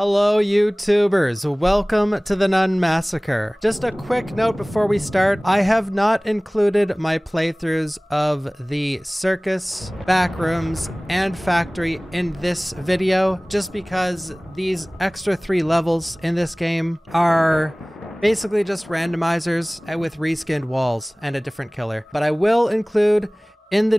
Hello YouTubers, welcome to the Nun Massacre. Just a quick note before we start, I have not included my playthroughs of the circus, backrooms, and factory in this video, just because these extra three levels in this game are basically just randomizers with reskinned walls and a different killer. But I will include in the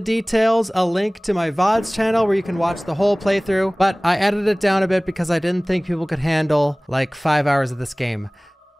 details a link to my VODs channel where you can watch the whole playthrough, but I edited it down a bit because I didn't think people could handle like five hours of this game.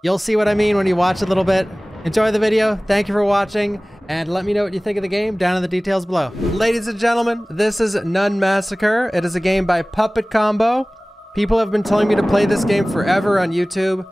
You'll see what I mean when you watch a little bit. Enjoy the video, thank you for watching, and let me know what you think of the game down in the details below. Ladies and gentlemen, this is Nun Massacre. It is a game by Puppet Combo. People have been telling me to play this game forever on YouTube.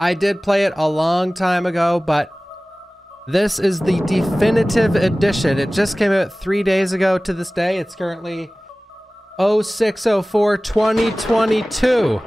I did play it a long time ago, but this is the definitive edition. It just came out three days ago to this day. It's currently 0604 2022.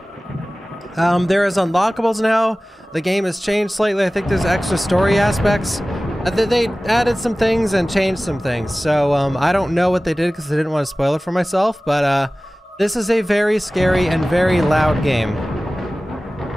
Um, there is unlockables now. The game has changed slightly. I think there's extra story aspects. Uh, they added some things and changed some things. So um, I don't know what they did because I didn't want to spoil it for myself. But uh, this is a very scary and very loud game.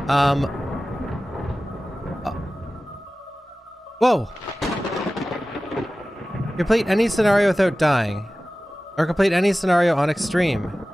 Um, Whoa! Complete any scenario without dying. Or complete any scenario on extreme.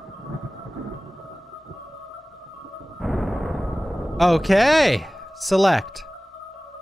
Okay! Select.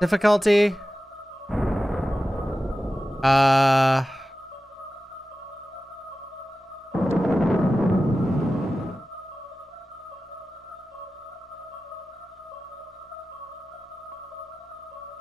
Difficulty. Uh...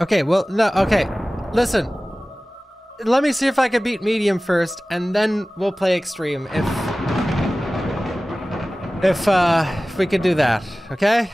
Okay, well, no, okay. Listen. Let me see if I can beat medium first, and then we'll play extreme if... If, uh, if we could do that, okay?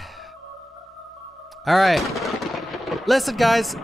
Alright. Listen, guys.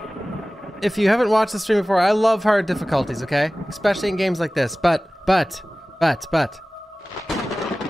If you haven't watched the stream before, I love hard difficulties, okay? Especially in games like this, but, but, but, but.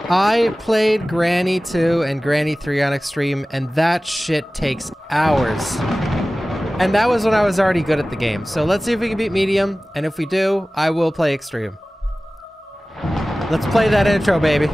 I played Granny 2 and Granny 3 on Extreme, and that shit takes hours. And that was when I was already good at the game. So let's see if we can beat medium. And if we do, I will play extreme. Let's play that intro, baby.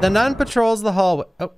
The nun patrols the hallway. Oh.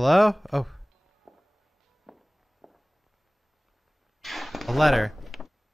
Hello? Oh. A letter.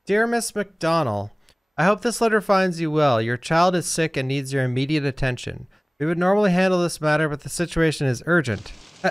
Dear Miss McDonnell, I hope this letter finds you well. Your child is sick and needs your immediate attention. We would normally handle this matter, but the situation is urgent. Uh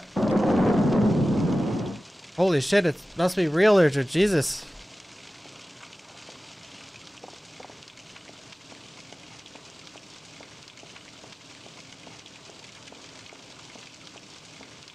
Holy shit, it must be real urgent. Jesus.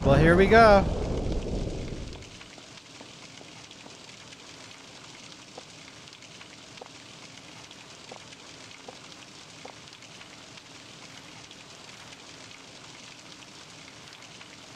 Well, here we go.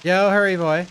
Yo, hurry boy.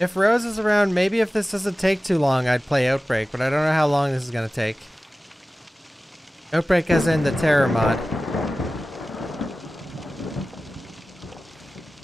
If Rose is around, maybe if this doesn't take too long, I'd play Outbreak, but I don't know how long this is gonna take. Outbreak as in the terror mod.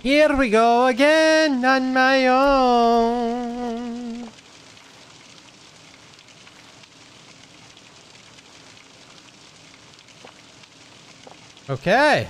Here we go again on my own. Okay.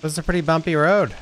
This is a pretty bumpy road.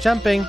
Jumping.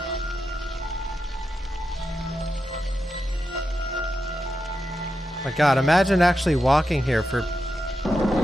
My god, imagine actually walking here for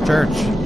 church.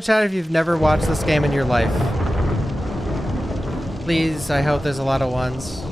Chat if you've never watched this game in your life. Please, I hope there's a lot of ones.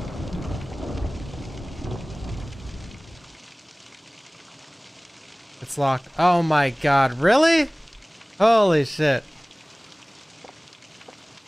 It's locked. Oh my god, really? Holy shit.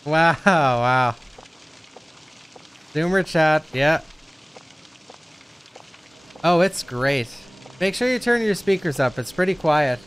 Wow, wow. Zoomer chat, yeah. Oh, it's great. Make sure you turn your speakers up. It's pretty quiet.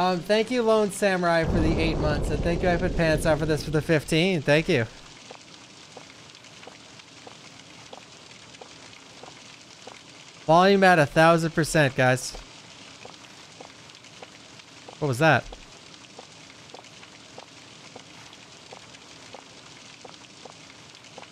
Um, thank you, Lone Samurai, for the eight months, and thank you, I put pants on for this for the 15. Thank you. Volume at a thousand percent, guys. What was that?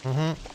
Mm-hmm.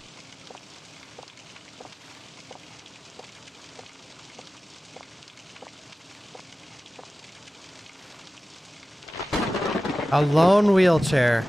A lone wheelchair.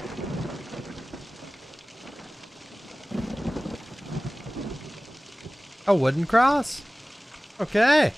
A wooden cross. Okay.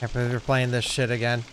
Can't believe you're playing this shit again.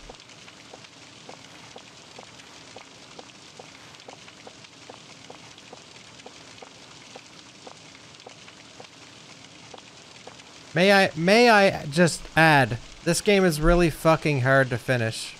May I may I just add, this game is really fucking hard to finish.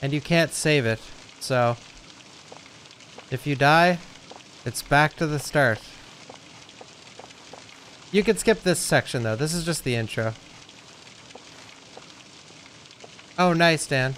And you can't save it, so if you die, it's back to the start. You can skip this section though, this is just the intro. Oh, nice, Dan.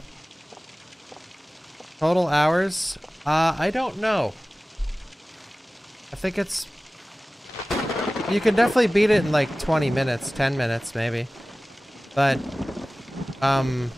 Total hours? Uh, I don't know. I think it's... You can definitely beat it in like 20 minutes, 10 minutes maybe. But, um...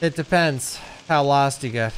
It depends how lost you get.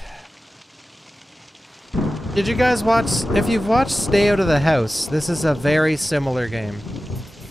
Did you guys watch... If you've watched Stay Out of the House, this is a very similar game.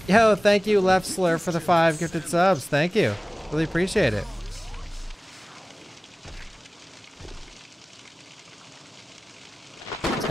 Yo, thank you, Left Slur, for the five gifted subs. Thank you. Really appreciate it.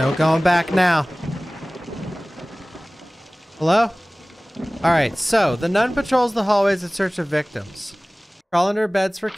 No going back now. Hello? Alright, so, the nun patrols the hallways in search of victims. Crawl under beds for...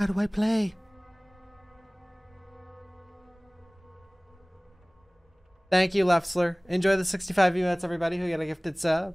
How do I play? Thank you, Lefsler. Enjoy the 65 units, everybody who got a gifted sub.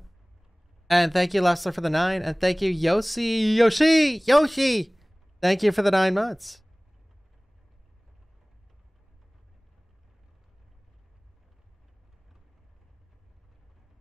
And thank you, Lefsler, for the nine. And thank you, Yoshi, Yoshi, Yoshi. Thank you for the nine months.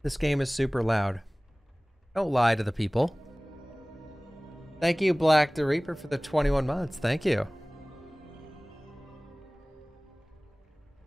This game is super loud. Don't lie to the people. Thank you, Black the Reaper, for the 21 months. Thank you.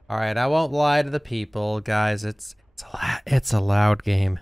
All right, I won't lie to the people, guys. It's it's a it's a loud game.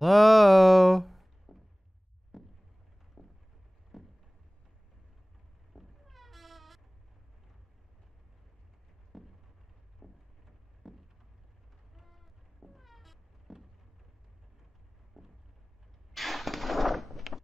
Hello.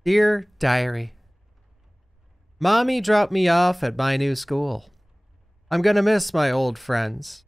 Dear Diary, Mommy dropped me off at my new school. I'm gonna miss my old friends.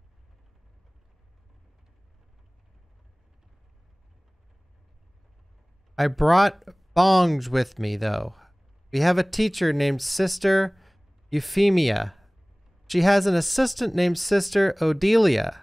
I brought bongs with me, though. We have a teacher named Sister Euphemia. She has an assistant named Sister Odelia.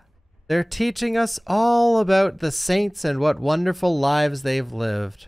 They're teaching us all about the saints and what wonderful lives they've lived.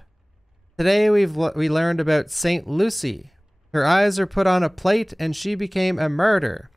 Today we've we learned about Saint Lucy. Her eyes are put on a plate and she became a martyr.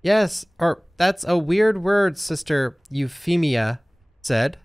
Yes, or that's a weird word, Sister Euphemia said.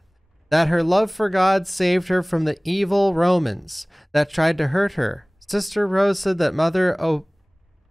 That her love for God saved her from the evil Romans that tried to hurt her. Sister Rose said that Mother o-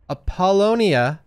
Apollonia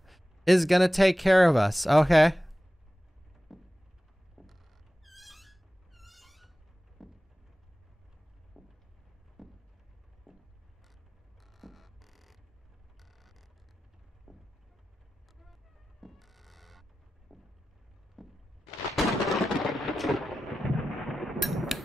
is going to take care of us. Okay.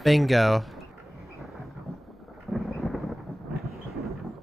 Bingo.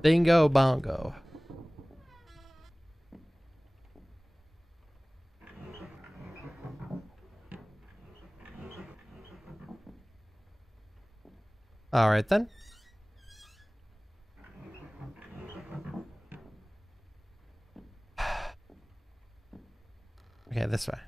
Bingo bongo. All right then. okay, this way.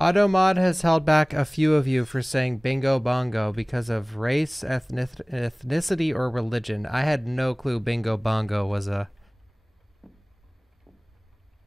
Automod has held back a few of you for saying bingo bongo because of race, ethnic, ethnicity, or religion. I had no clue bingo bongo was a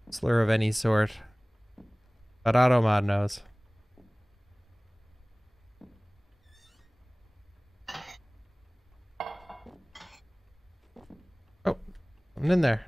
slur of any sort. But Automod knows. Oh, I'm in there.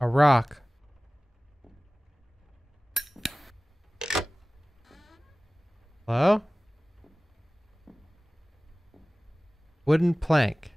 A rock. Hello? Wooden plank.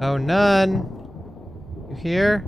Oh, nun. You here?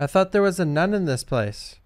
I thought there was a nun in this place.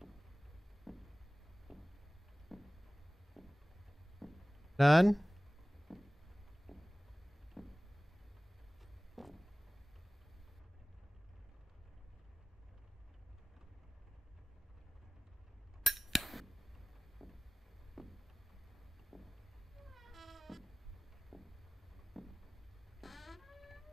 None?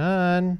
Done.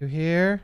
You here?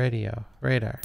Radio, radar.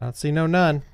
I don't see no nun.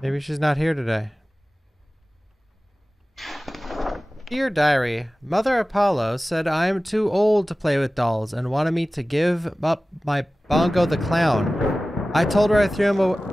Maybe she's not here today. Dear Diary, Mother Apollo said I am too old to play with dolls and wanted me to give up my Bongo the Clown. I told her I threw him away.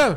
No!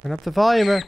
Turn up the volume.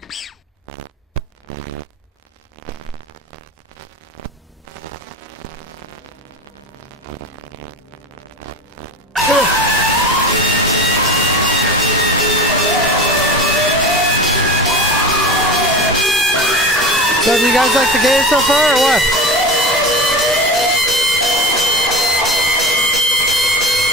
So do you guys like the game so far or what?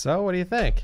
So, what do you think?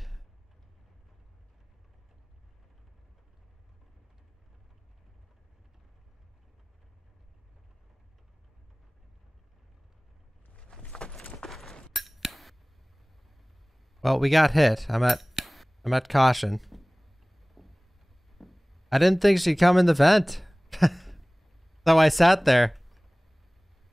Well, we got hit. I'm at I'm at caution. I didn't think she'd come in the vent. so I sat there.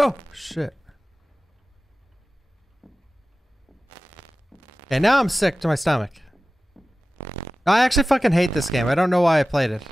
Oh, shit. Okay, now I'm sick to my stomach. I actually fucking hate this game. I don't know why I played it.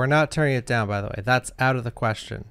We're not turning it down, by the way. That's out of the question.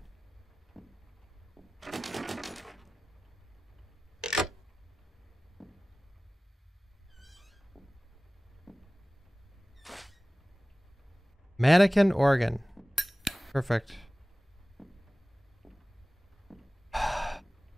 Mannequin organ. Perfect.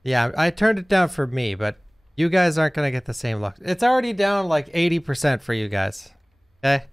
yeah, I turned it down for me, but you guys aren't going to get the same luck. It's already down like 80% for you guys. Okay?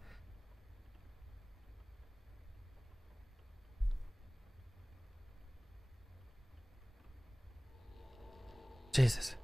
Jesus.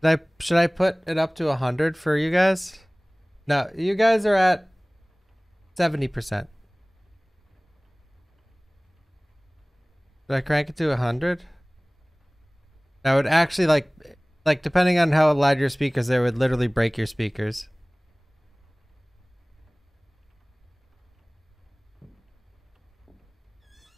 Should I should I put it up to hundred for you guys? No, you guys are at seventy percent. Should I crank it to hundred? I would actually like, like depending on how loud your speakers, they would literally break your speakers.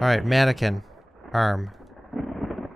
All right, mannequin, arm.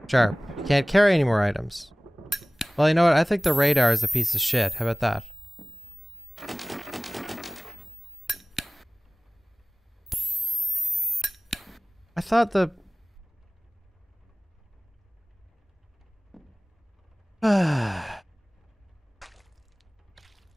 Sharp. Can't carry any more items. Well, you know what? I think the radar is a piece of shit. How about that? I thought the... Let's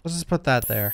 just put that there.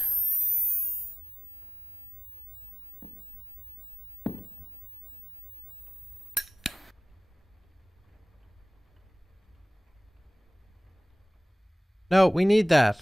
No, we need that.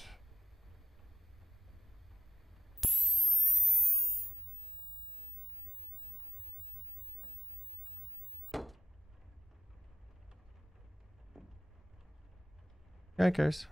Who cares?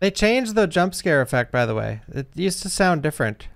They changed the jump scare effect, by the way. It used to sound different.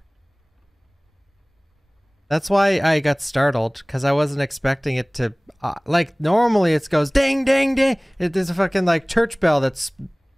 That's why I got startled because I wasn't expecting it to. Uh, like normally it goes ding ding ding. It is a fucking like church bell that's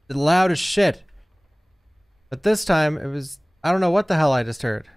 loud as shit. But this time it was. I don't know what the hell I just heard.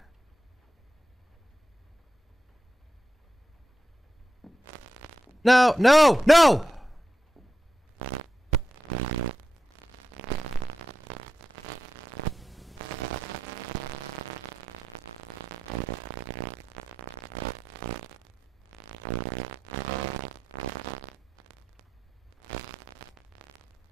No, no, no!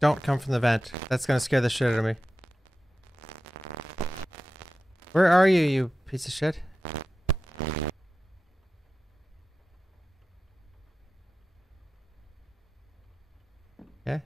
Don't come from the vent. That's gonna scare the shit out of me. Where are you, you piece of shit? Okay.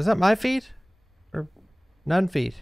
Was that my feet? Or nun feet?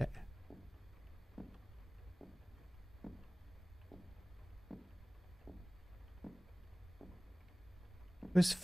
Okay. Who's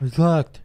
Who's locked?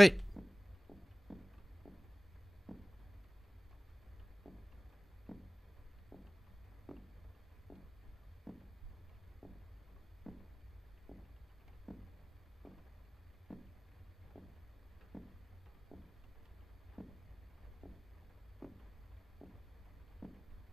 Wait.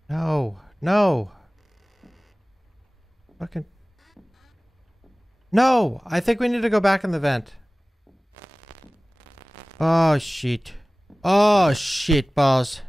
No, no. Fucking. No, I think we need to go back in the vent. Oh, shit. Oh, shit, boss.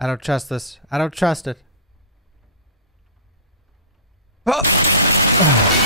I don't trust this. I don't trust it. Oh!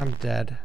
I'm dead.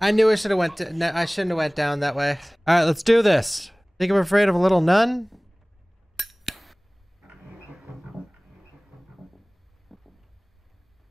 I knew I should have went. To, no, I shouldn't have went down that way. All right, let's do this. Think I'm afraid of a little nun?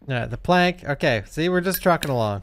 Yeah, the plank. Okay, see, we're just trucking along.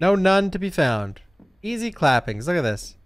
No nun to be found. Easy clappings. Look at this.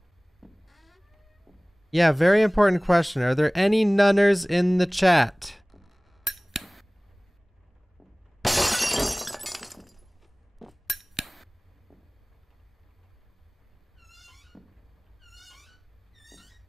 Yeah, very important question. Are there any nunners in the chat?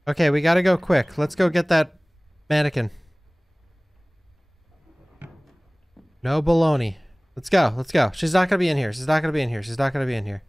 Okay, we gotta go quick. Let's go get that mannequin. No baloney. Let's go. Let's go. She's not gonna be in here. She's not gonna be in here. She's not gonna be in here.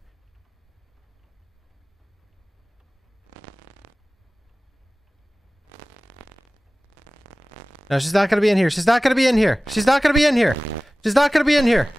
No, she's not gonna be in here. She's not gonna be in here. She's not gonna be in here. She's not gonna be in here.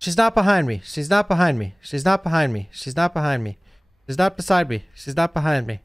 She's not behind me. She's not behind me. She's not behind me. She's not behind me. She's not beside me. She's not behind me.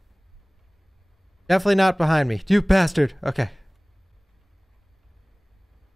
Definitely not behind me. You bastard. Okay.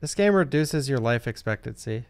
This game reduces your life expectancy.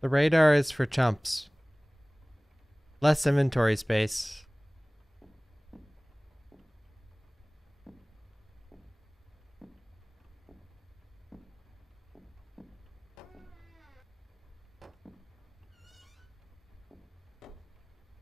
The radar is for chumps. Less inventory space.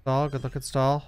Stall, good look at stall.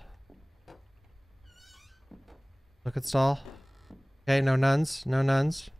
Look at stall. Okay, no nuns, no nuns.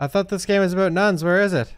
I thought this game was about nuns, where is it?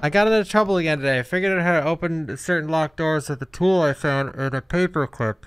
I got into trouble again today. I figured out how to open certain locked doors with a tool I found in a paper clip.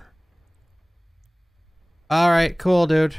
Alright, cool, dude.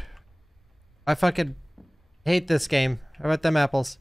I fucking hate this game. How about them apples?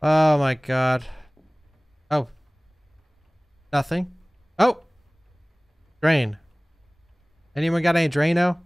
Oh my god. Oh. Nothing. Oh! Drain. Anyone got any Drano?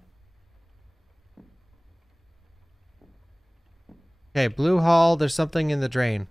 Okay, blue hall. There's something in the drain.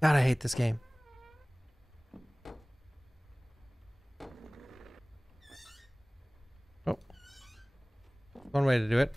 God, I hate this game. Oh. One way to do it.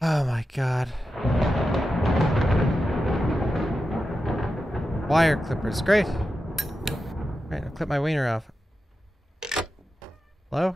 Oh my god. Wire clippers. Great. Right, I'll clip my wiener off. Hello?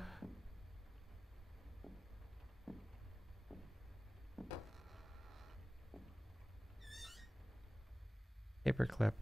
Paper clip.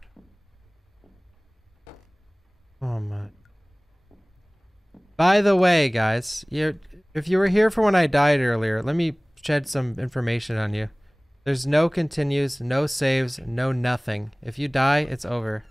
Oh my. By the way, guys, you if you were here for when I died earlier, let me shed some information on you. There's no continues, no saves, no nothing. If you die, it's over.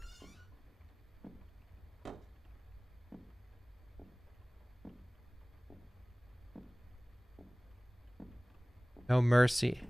No mercy.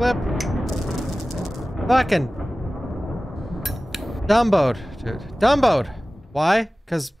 Flip. Fucking. Dumboed, dude. Dumboed. Why? Because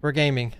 we're gaming.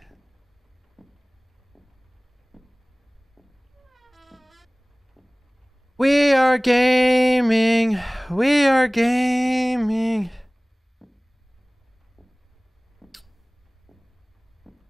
We are gaming. We are gaming.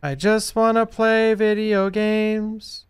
I just want to play video games.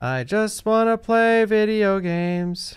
I just want to play video games.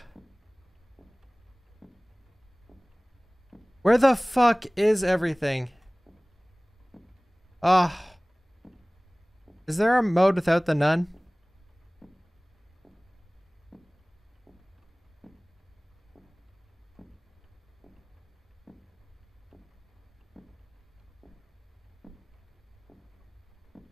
Where the fuck is everything? Ah. Uh, is there a mode without the nun?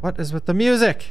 What is with the music?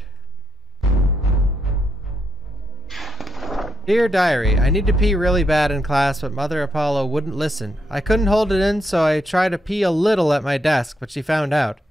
Dear Diary, I need to pee really bad in class, but Mother Apollo wouldn't listen. I couldn't hold it in, so I tried to pee a little at my desk, but she found out.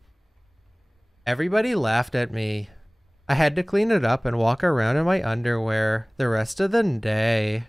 Everybody laughed at me. I had to clean it up and walk around in my underwear the rest of the day.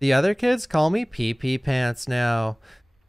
The other kids call me pee pee pants now.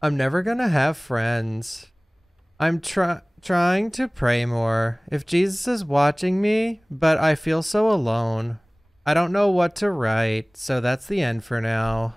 I'm never gonna have friends. I'm try trying to pray more. If Jesus is watching me, but I feel so alone. I don't know what to write, so that's the end for now.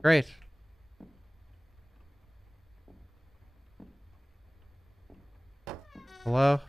Great. Hello?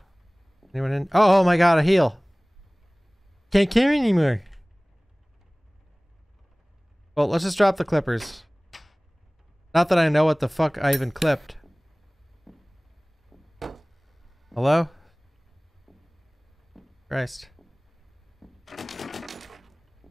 Anyone in? Oh, oh my god, a heal. Can't carry anymore. Well, let's just drop the clippers. Not that I know what the fuck I even clipped. Hello? Christ.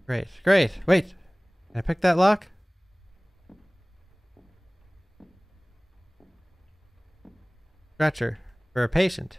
Great, great. Wait. Can I pick that lock? Stretcher For a patient.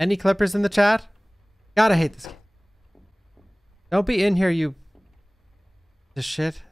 Any clippers in the chat? Gotta hate this game. Don't be in here, you... The shit.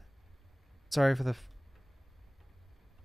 Sorry for the...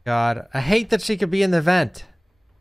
God. I hate that she could be in the vent.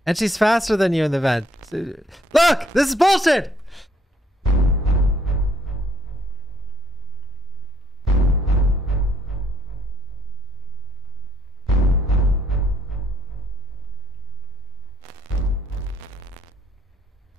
And she's faster than you in the vent. Look! This is bullshit!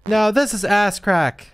No, this is ass crack.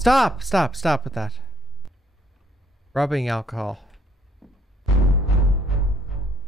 Stop, stop, stop with that. Rubbing alcohol.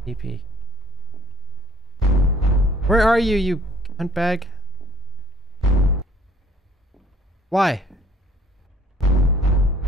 EP. Where are you, you cunt bag? Why?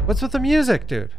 What's with the music, dude?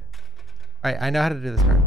Alright, I know how to do this part.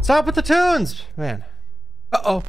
Stop with the tunes! Man. Uh-oh.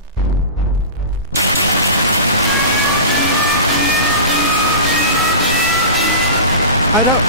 I don't...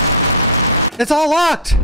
It's all locked!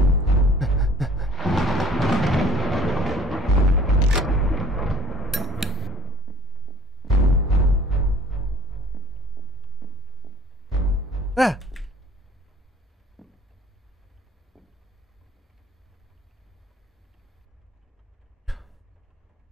ah!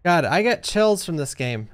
God, I get chills from this game.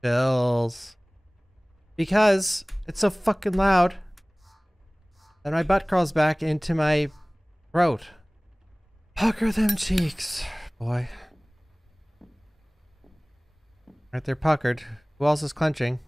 Chills. Because it's so fucking loud. And my butt crawls back into my throat. Pucker them cheeks, boy. Right, they're puckered. Who else is clenching?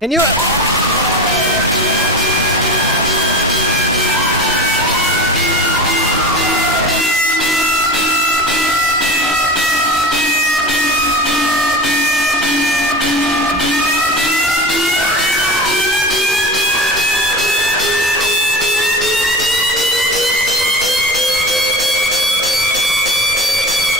Can you-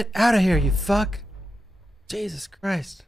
Get out of here, you fuck! Jesus Christ.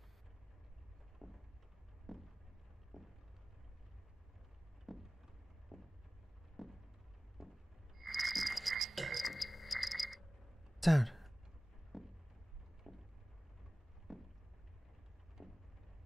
Sound.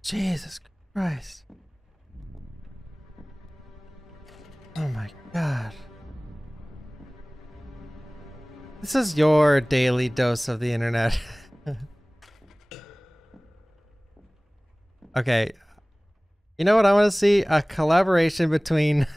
Jesus Christ. Oh my god. This is your daily dose of the internet. okay. You know what I want to see? A collaboration between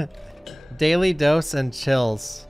Daily Dose and Chills.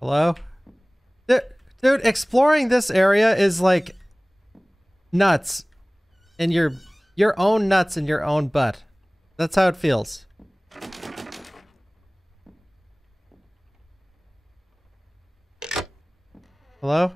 Hello? Dude, exploring this area is like nuts in your your own nuts in your own butt. That's how it feels. Hello?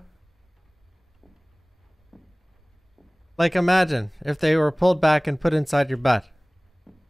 Like imagine if they were pulled back and put inside your butt.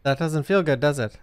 That doesn't feel good, does it?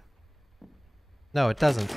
No, it doesn't.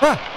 Ah!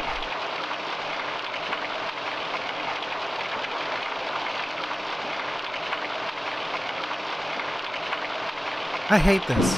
I hate this.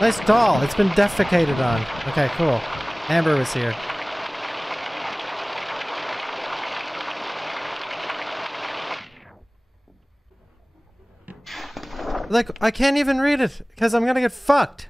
Nice doll. It's been defecated on. Okay, cool. Amber was here. Like, I can't even read it because I'm gonna get fucked.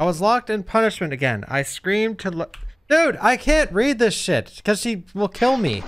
I was locked in punishment again. I screamed to Dude, I can't read this shit because she will kill me.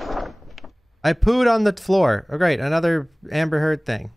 I pooed on the floor. Oh, great. Another Amber Heard thing.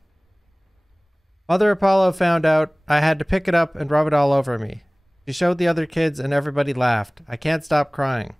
Mother Apollo found out I had to pick it up and rub it all over me. She showed the other kids and everybody laughed. I can't stop crying.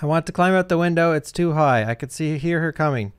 I want to climb out the window. It's too high. I could see hear her coming.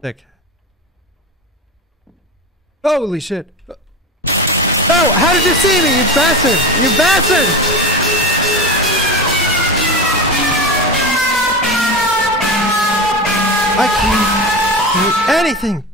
Sick. Holy shit. Oh, how did you see me, you bastard? You bastard! I can't do anything.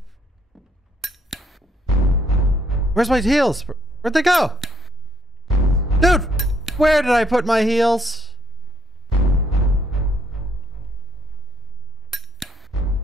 Where's my heels? Where'd they go? Dude, where did I put my heels?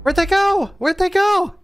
Where'd they go? Where'd they go?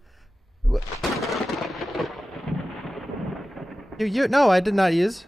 You, you, no, I did not use.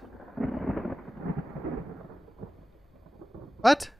What?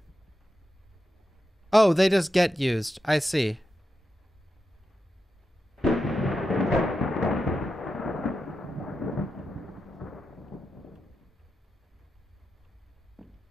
Oh, they just get used. I see.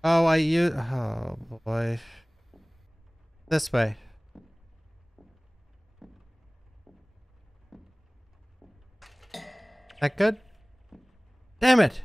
Oh, I use. Oh boy. This way. That good? Damn it!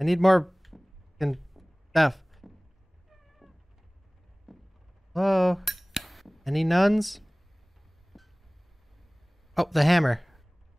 I need more stuff. Oh. Any nuns? Oh, the hammer.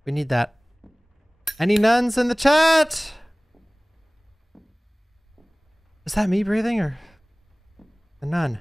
We need that. Any nuns in the chat? Is that me breathing or a nun?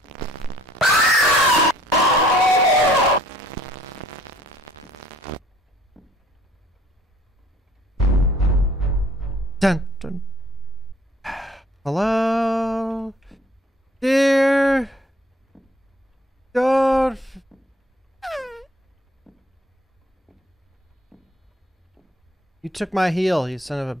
Took my heel, you son of a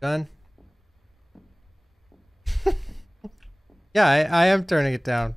gun. yeah, I, I am turning it down.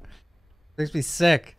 Makes me sick.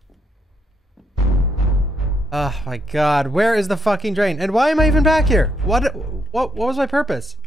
Oh my god, where is the fucking drain? And why am I even back here? What what what was my purpose?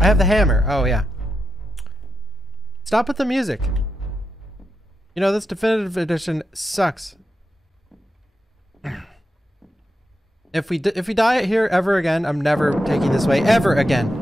I have the hammer. Oh, yeah. Stop with the music. You know, this definitive edition sucks. If we if we die here ever again, I'm never taking this way ever again.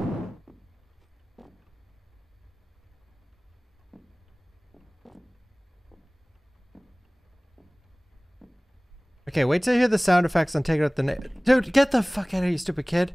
Okay, wait till you hear the sound effects and take out the Dude, get the fuck out of here, you stupid kid.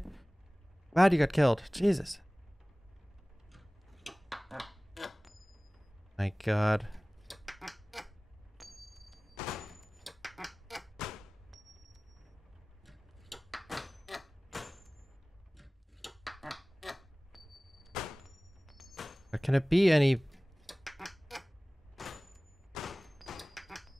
Glad you got killed. Jesus. My god. Can it be any...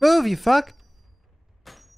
Move, you fuck!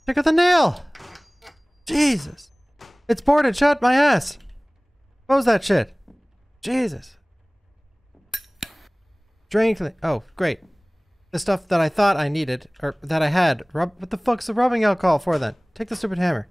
Check out the nail! Jesus! It's boarded shut, my ass! What was that shit? Jesus. Drain clean. Oh, great. The stuff that I thought I needed, or that I had. Rub what the fuck's the rubbing alcohol for then? Take the stupid hammer.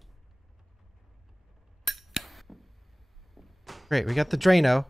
Great, we got the Drano.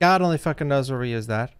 God only fucking knows where we use that.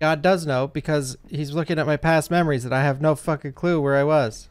God does know because he's looking at my past memories that I have no fucking clue where I was.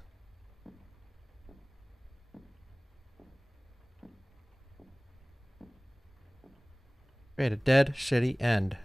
Great, a dead, shitty end.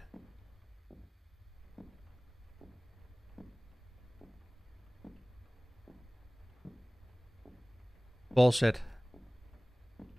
Bullshit.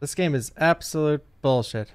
This game is absolute bullshit.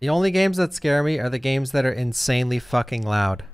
The only games that scare me are the games that are insanely fucking loud.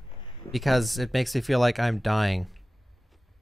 Because it makes me feel like I'm dying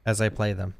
as I play them.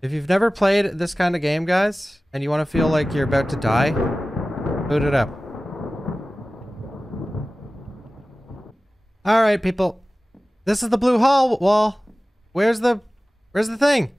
If you've never played this kind of game, guys, and you want to feel like you're about to die, boot it up. All right, people. This is the blue hall wall. Where's the, where's the thing?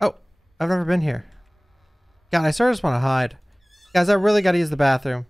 Oh, I've never been here. God, I sort of just want to hide. Guys, I really got to use the bathroom.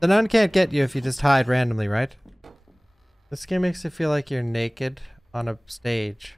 The nun can't get you if you just hide randomly, right? This game makes you feel like you're naked on a stage.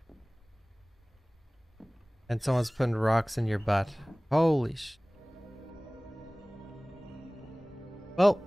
And someone's putting rocks in your butt. Holy sh... Well,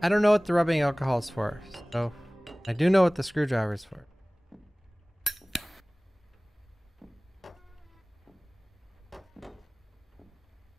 I don't know what the rubbing alcohol is for, so I do know what the screwdriver is for.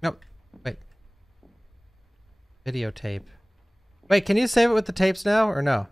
Nope. Wait. Videotape. Wait, can you save it with the tapes now or no?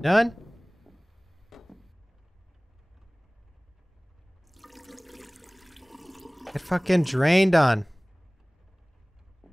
None? Get fucking drained on.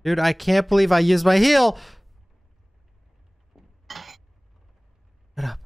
Dude, I can't believe I used my heal. Shut up.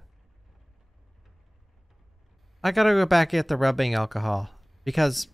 I gotta go back get the rubbing alcohol. Because...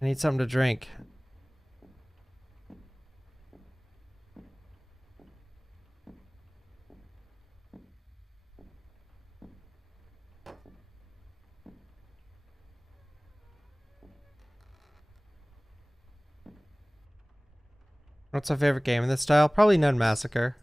I need something to drink. What's my favorite game in this style? Probably Nun Massacre.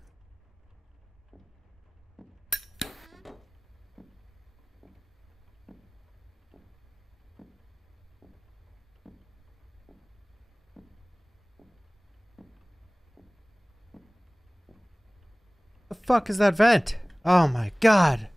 The fuck is that vent? Oh my god.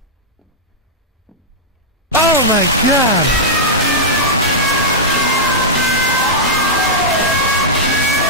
Oh my god!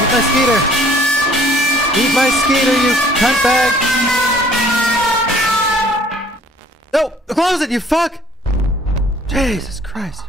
Get my skater! Eat my skater, you cunt bag! No! Close it, you fuck! Jesus Christ.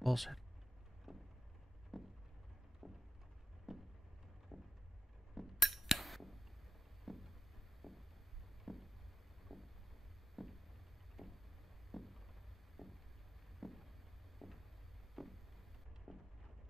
Bullshit.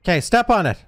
Okay, step on it.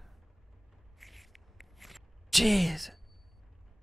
Jeez.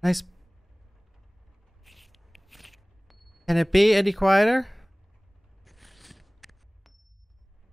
Nice. Can it be any quieter?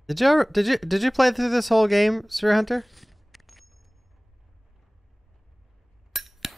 Did you ever, did you did you play through this whole game, Sir Hunter?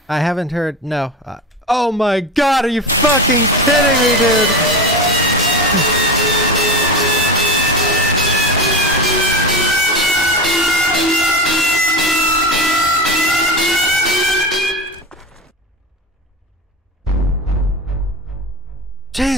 I haven't heard. No. Uh, oh my god, are you fucking kidding me, dude?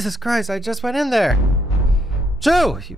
Jesus Christ, I just went in there. Joe! You...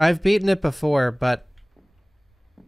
I've beaten it before, but it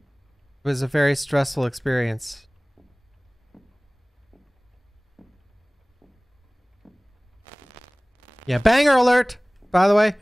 was a very stressful experience. Yeah, banger alert, by the way.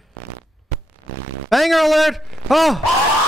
Banger alert! Oh!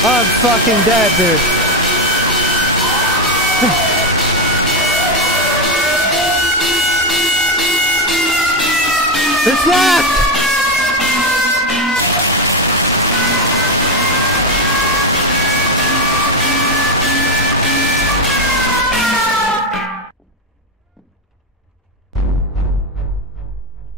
I'm fucking dead, dude. it's locked!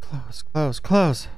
Close, close, close.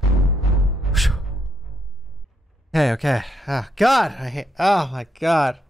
Okay, okay. Oh, God. I hate. Oh, my God.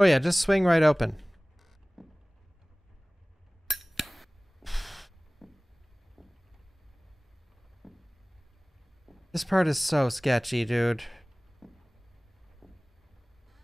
Oh, yeah. Just swing right open. This part is so sketchy, dude.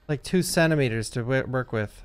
Like two centimeters to work with.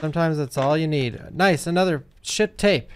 Sometimes that's all you need. Nice, another shit tape.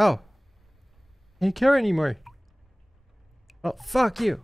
Oh. Can't care anymore. Oh, fuck you.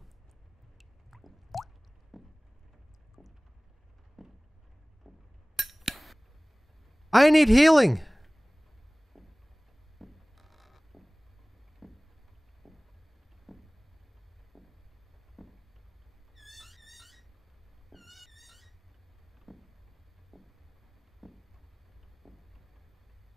I need healing.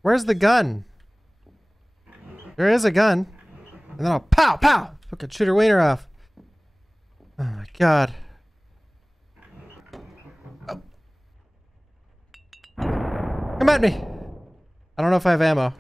Where's the gun? There is a gun. And then I'll pow, pow! Fucking shoot her wiener off. Oh my god. Oh. Come at me! I don't know if I have ammo.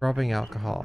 Rubbing alcohol.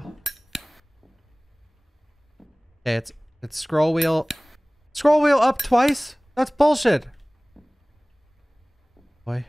Okay, it's it's scroll wheel. Scroll wheel up twice? That's bullshit. Boy.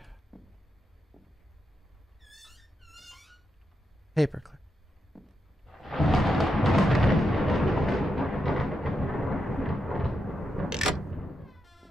Paperclip.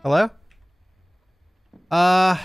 Hello? Uh...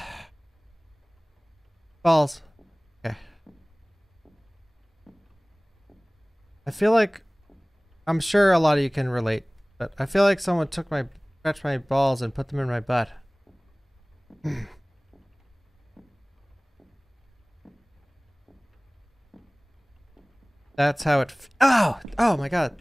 Balls. Okay. I feel like... I'm sure a lot of you can relate, but I feel like someone took my... Scratched my balls and put them in my butt. That's how it. oh! Oh my god.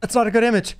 That's not a good image.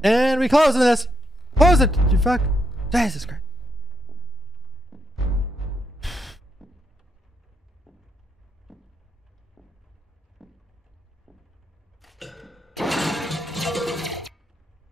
And we close this. Close it, you fuck. Jesus Christ.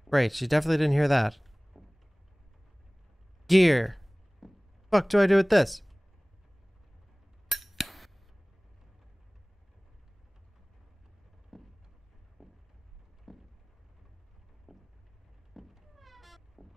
Great, she definitely didn't hear that. Gear. Fuck do I do with this?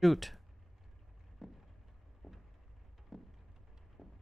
Shoot.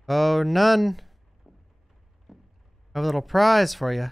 Oh, none. I have a little prize for you.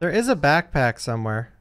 There is a backpack somewhere.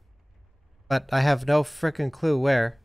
But I have no freaking clue where.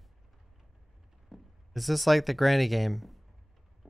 Is this like the granny game?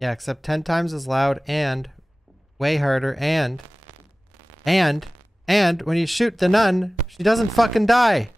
Yeah, except 10 times as loud and way harder and and and when you shoot the nun, she doesn't fucking die.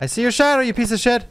I see your shadow, you piece of shit.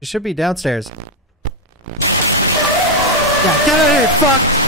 You should be downstairs. Yeah, get out of here, fuck!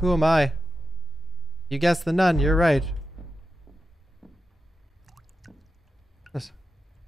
Who am I? You guessed the nun, you're right.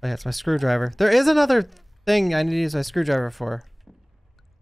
Oh yeah, it's my screwdriver. There is another thing I need to use my screwdriver for.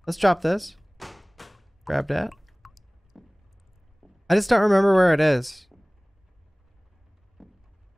Let's drop this. Grab that. I just don't remember where it is.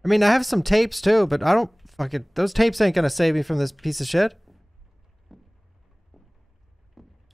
I mean, I have some tapes too, but I don't fucking... Those tapes ain't gonna save me from this piece of shit.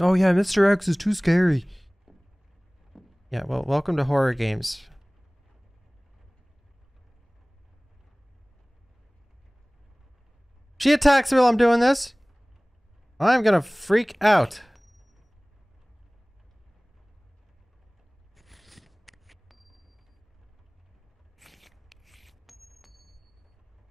Oh yeah, Mr. X is too scary. Yeah, well, welcome to horror games. She attacks me while I'm doing this. I'm gonna freak out.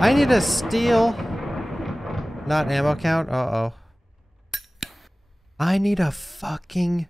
I need to steal. Not ammo count? Uh-oh. I need a fucking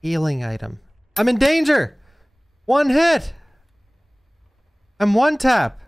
healing item. I'm in danger! One hit! I'm one tap.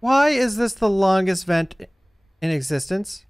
Why is this the longest vent in existence?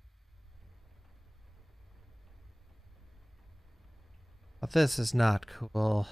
Oh, this is not cool.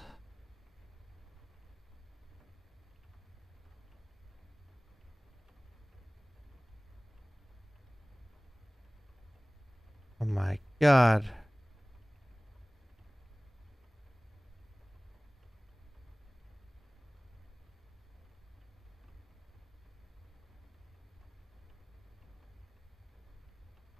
Oh my god.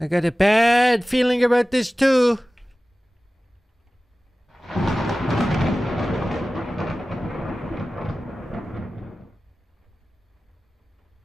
I got a bad feeling about this too.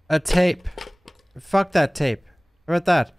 A tape. Fuck that tape. How about that?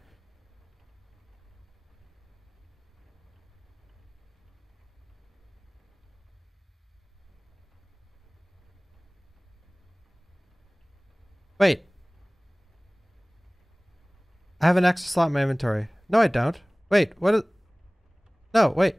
Wait. I have an extra slot in my inventory. No, I don't. Wait, what is... No, wait.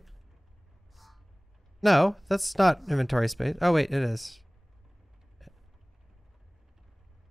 No, that's not inventory space. Oh, wait, it is.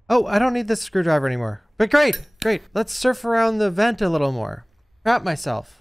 Oh, I don't need this screwdriver anymore. But great, great. Let's surf around the vent a little more. Wrap myself.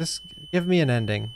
Just give me an ending.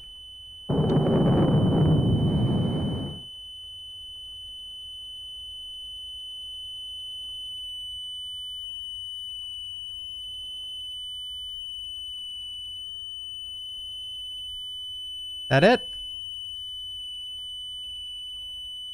That it?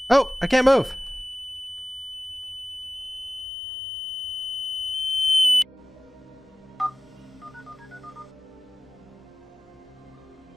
Oh, I can't move.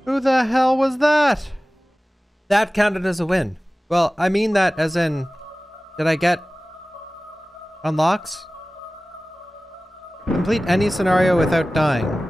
Who the hell was that? That counted as a win. Well, I mean that as in, did I get unlocks? Complete any scenario without dying.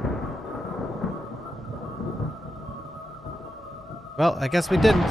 Well, I guess we didn't.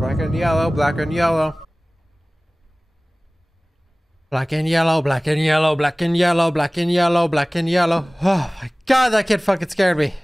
Black and yellow, black and yellow. Black and yellow, black and yellow, black and yellow, black and yellow, black and yellow. Oh my god, that kid fucking scared me.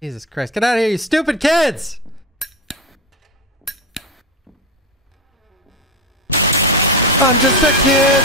Jesus Christ, get out of here, you stupid kids! I'm just a kid.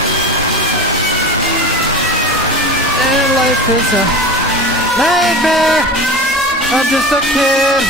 And life is a nightmare. I'm just a kid.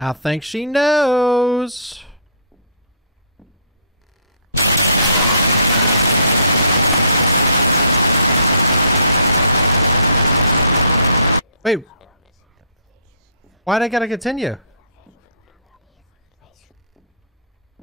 I think she knows. Wait. Why'd I gotta continue?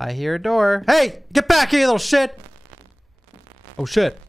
I hear a door. Hey, get back here, little shit. Oh, shit.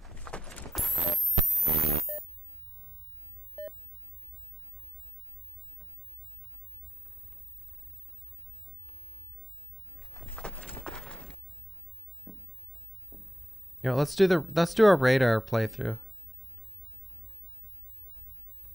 You know, let's do the let's do a radar playthrough.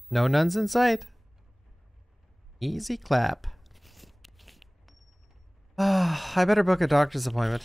No nuns in sight. Easy clap. I better book a doctor's appointment.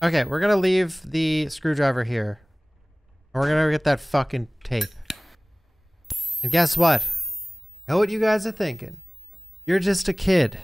Okay, we're gonna leave the screwdriver here. And we're gonna get that fucking tape. And guess what? Know what you guys are thinking. You're just a kid.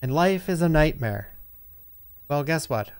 And life is a nightmare. Well, guess what?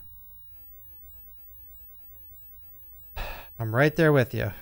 I'm right there with you.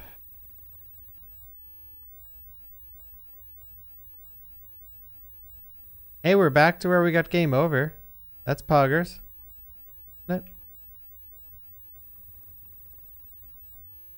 Hey, we're back to where we got game over. That's poggers.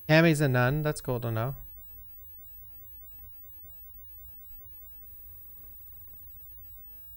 Cammy's a nun. That's cool to know.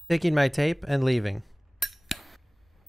Taking my tape and leaving.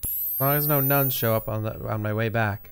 As long as no nuns show up on the on my way back.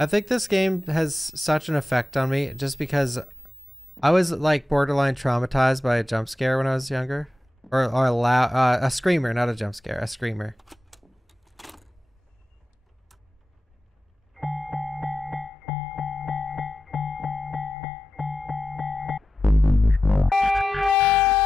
I think this game has such an effect on me just because I was like borderline traumatized by a jump scare when I was younger. Or, or a, loud, uh, a screamer, not a jump scare, a screamer.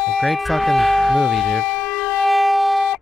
A Great fucking movie, dude.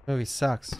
Movie sucks.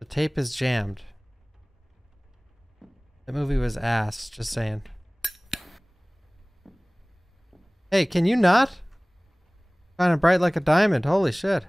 The tape is jammed. The movie was ass, just saying. Hey, can you not? Kind of bright like a diamond. Holy shit.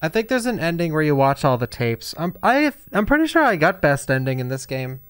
I think there's an ending where you watch all the tapes. I'm I I'm pretty sure I got best ending in this game.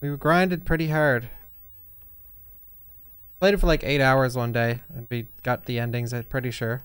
We grinded pretty hard. Played it for like eight hours one day, and we got the endings. I'm pretty sure.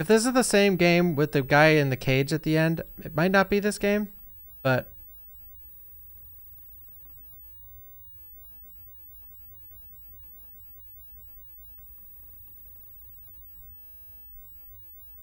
If this is the same game with the guy in the cage at the end, it might not be this game, but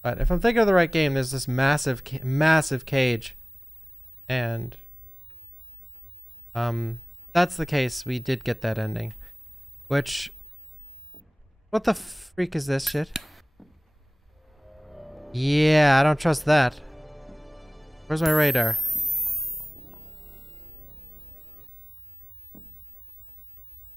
But if I'm thinking of the right game, there's this massive, massive cage. And um, that's the case. We did get that ending. Which, what the freak is this shit? Yeah, I don't trust that. Where's my radar?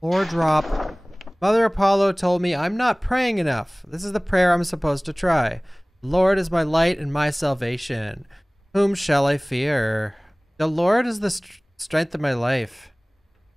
Floor drop. Mother Apollo told me I'm not praying enough. This is the prayer I'm supposed to try. Lord is my light and my salvation. Whom shall I fear? The Lord is the strength of my life.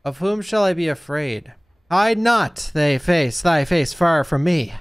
Of whom shall I be afraid? Hide not thy face, thy face far from me.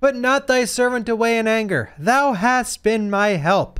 Put not thy servant away in anger. Thou hast been my help.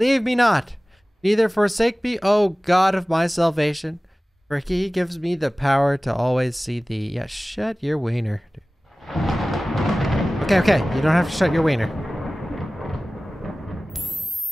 Leave me not, neither forsake me, O God of my salvation. For he gives me the power to always see thee. Yeah, shut your wiener. Okay, okay. You don't have to shut your wiener.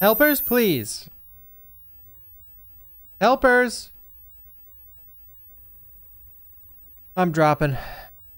Helpers, please. Helpers. I'm dropping.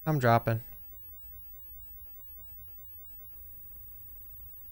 I'm dropping.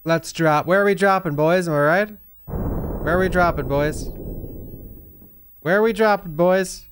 Let's drop. Where are we dropping, boys? Am I right? Where are we dropping, boys? Where are we dropping, boys?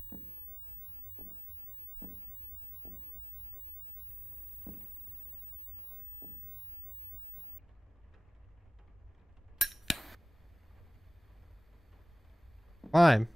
Climb.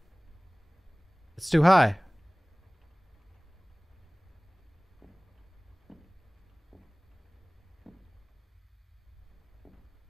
It's too high.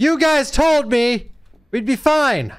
You guys told me we'd be fine.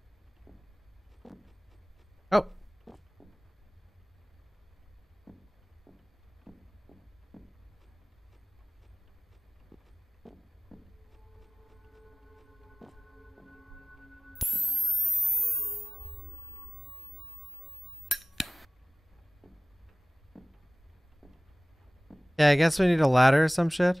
Yeah, I guess we need a ladder or some shit.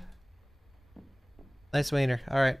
Nice wiener. Alright.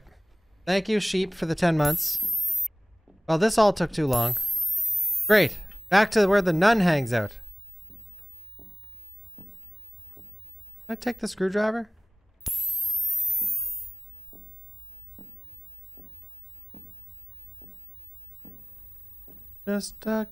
Thank you, sheep, for the 10 months. Well, this all took too long. Great. Back to where the nun hangs out. Can I take the screwdriver? Just a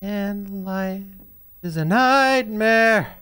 and light is a nightmare.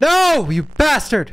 No, you bastard!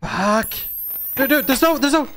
Fuck! Dude, dude, there's no, there's no...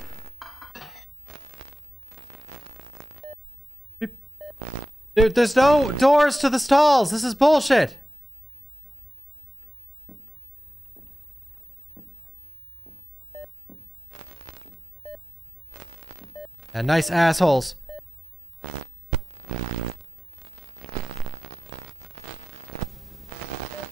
Dude, there's no doors to the stalls. This is bullshit. And nice assholes.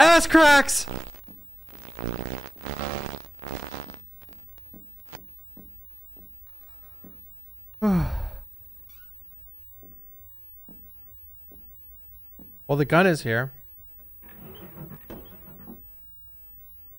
Ass cracks! The gun is here.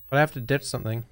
But I have to ditch something.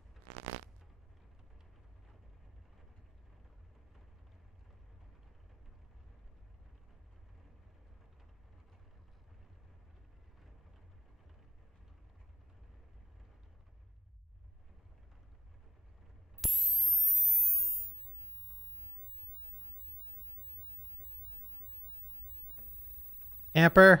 Amper.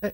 Hey.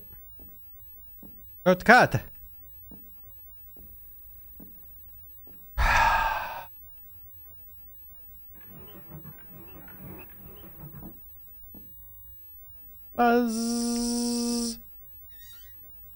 Buzz.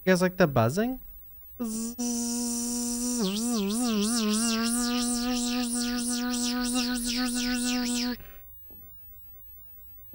You guys like the buzzing?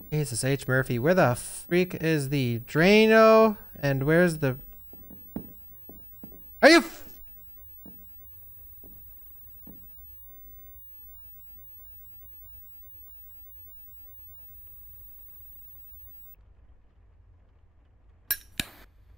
Jesus H. Murphy, where the freak is the Drano? And where's the... Are you...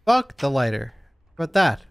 Fuck the lighter. What that?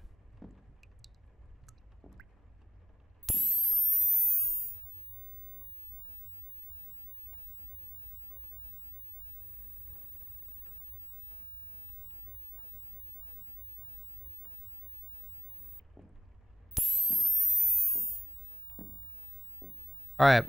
All right.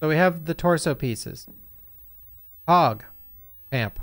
So we have the torso pieces. Hog. Amp.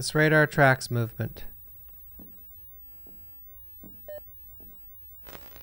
This radar tracks movement.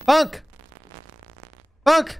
Bunk! Bunk!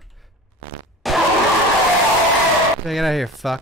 Get out of here, fuck.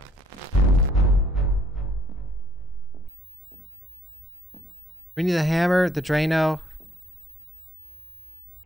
We need the hammer, the Drano.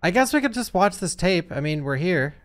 I guess we could just watch this tape. I mean, we're here.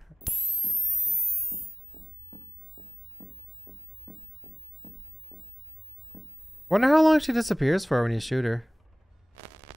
Wonder how long she disappears for when you shoot her.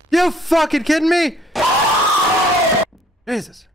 You fucking kidding me? Jesus.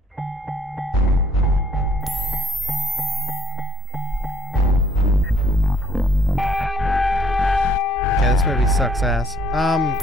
Okay, this movie sucks ass. Um.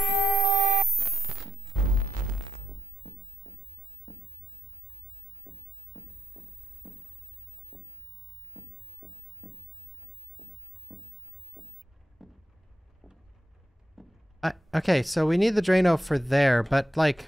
Okay, so we need the Drano for there, but like,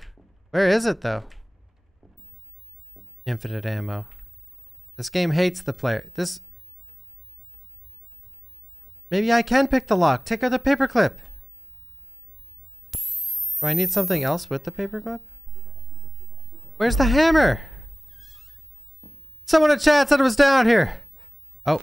where is it though? Infinite ammo. This game hates the player. This... Maybe I can pick the lock. Take out the paperclip. Do I need something else with the paperclip? Where's the hammer? Someone in chat said it was down here. Oh.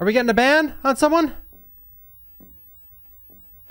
Are we getting a ban on someone?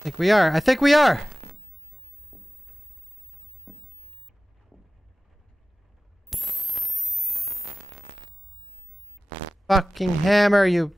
I think we are. I think we are. Fucking hammer, you.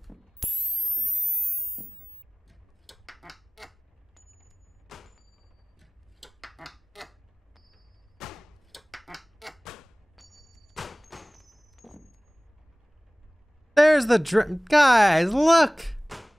There's the dr- guys, look!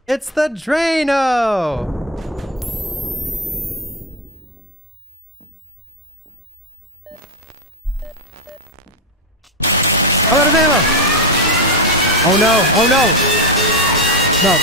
It's the Drano! Oh no, oh no. No.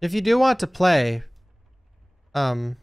If you do want to play, um,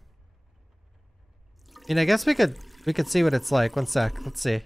I mean, I guess we could we can see what it's like. One sec. Let's see.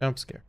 Jump scare.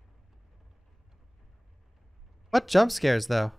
What jump scares though?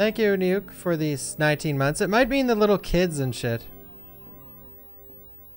Thank you, Nuke, for these 19 months. It might mean the little kids and shit.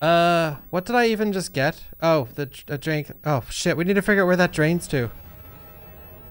Uh, what did I even just get? Oh, the a drink. Oh, shit. We need to figure out where that drains to.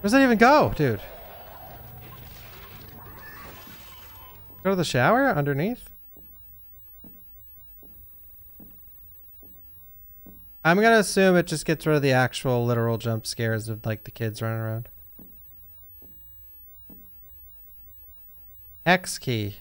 Where's that even go, dude? Go to the shower underneath? I'm gonna assume it just gets rid of the actual literal jump scares of like the kids running around. X key.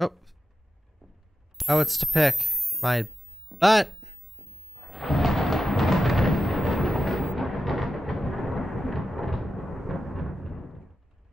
Oh. Oh, it's to pick. My butt.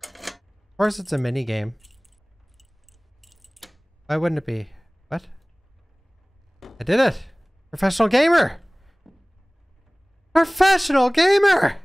Of course it's a mini game. Why wouldn't it be? What? I did it! Professional gamer! Professional gamer!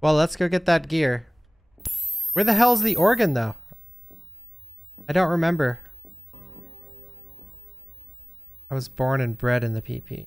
Well, let's go get that gear. Where the hell's the organ, though? I don't remember. I was born and bred in the PP.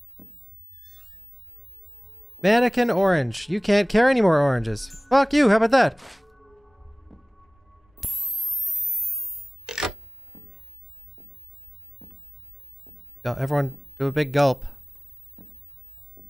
Mannequin orange. You can't carry any more oranges. Fuck you, how about that? everyone do a big gulp.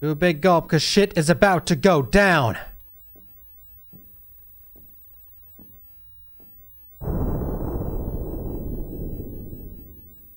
Do a big gulp, because shit is about to go down.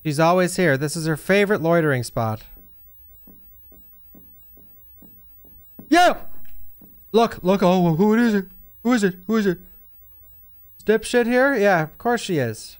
She's always here. This is her favorite loitering spot. Yeah! Look, look, oh, who is it? Who is it? Who is it? Dipshit here? Yeah, of course she is.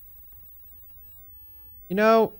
You know,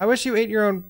I wish you ate your own...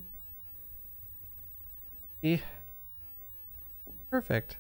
Perfect.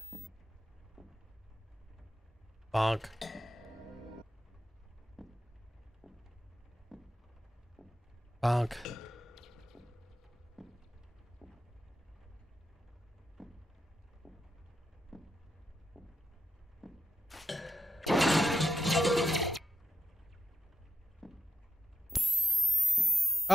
Bonk. Bonk.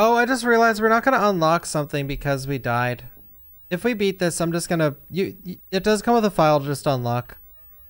Oh, I just realized we're not going to unlock something because we died. If we beat this, I'm just going to... you. It does come with a file to just unlock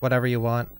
whatever you want.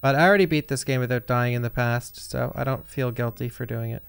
But I already beat this game without dying in the past, so I don't feel guilty for doing it.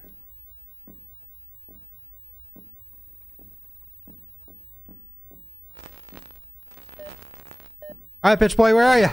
Alright, bitch boy, where are you?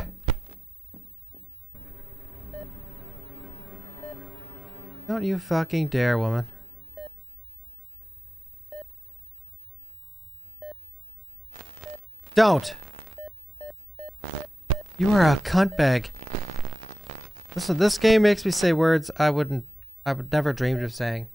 Don't you fucking dare, woman. Don't! You are a cunt bag. Listen, this game makes me say words I wouldn't, I would never dreamed of saying.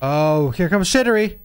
Oh, here comes Shittery.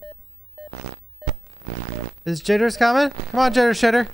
Is Jitters coming? Come on, Jitter Shitter.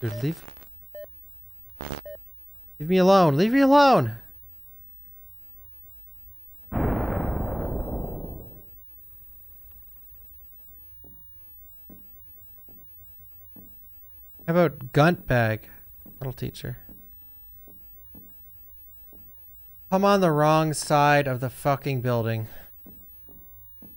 Dude, leave. Leave me alone. Leave me alone. How about Gunt Bag? Little teacher. I'm on the wrong side of the fucking building.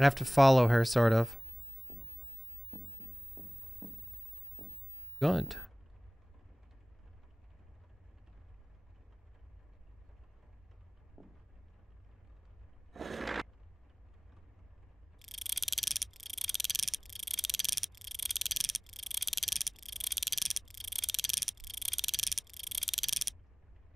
I have to follow her, sort of. Gunt.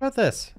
How about this?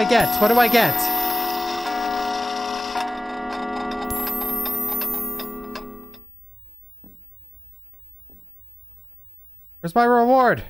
I get? What do I get? Where's my reward?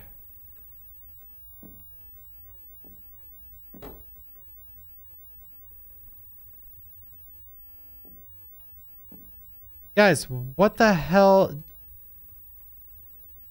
Guys, what the hell?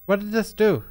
What did this do?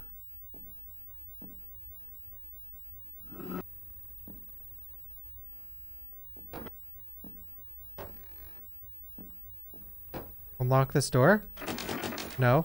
Unlock this door? No.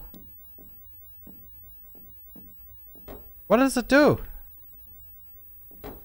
What does it do?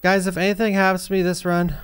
Guys, if anything happens to me this run,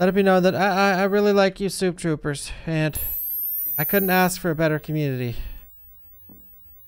let it be known that I, I, I really like you soup troopers, and I couldn't ask for a better community.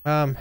Um,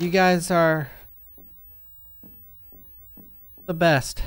you guys are the best.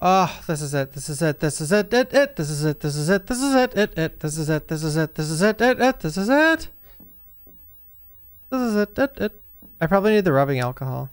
Oh, this is it. This is it. This is it. It. It. This is it. This is it. This is it. It. It. This is it. This is it. This is it. It. It. This is it. This is it. It. It. I probably need the rubbing alcohol.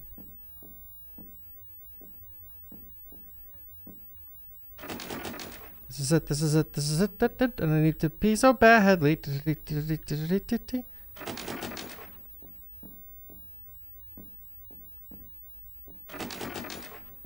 This is it. This is it. This is it. It. It. And I need to pee so badly.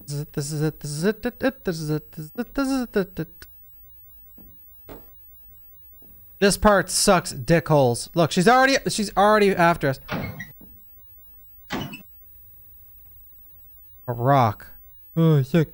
This is it. This is it. This is it. This is it. This is it. This is it. This part sucks dick holes. Look, she's already she's already after us. A rock. Oh, sick.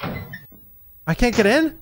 I can't get in?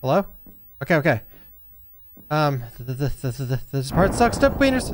Hello? Okay, okay. Um, this part sucks to wieners.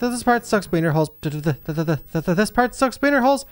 This part sucks wiener holes. This part sucks wiener holes.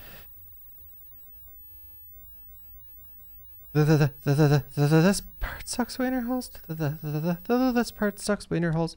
This part sucks wiener holes. This part sucks wiener holes.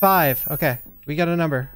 Five. Okay, we got a number.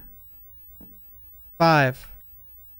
Five.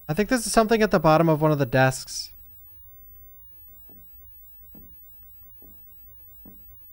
I think this is something at the bottom of one of the desks.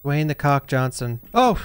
Dwayne the Cock Johnson. Oh!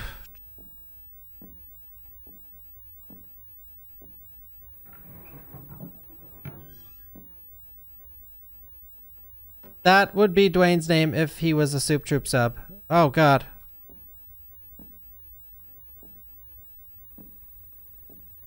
That would be Dwayne's name if he was a Soup Troop sub. Oh, God.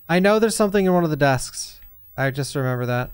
I know there's something in one of the desks. I just remember that.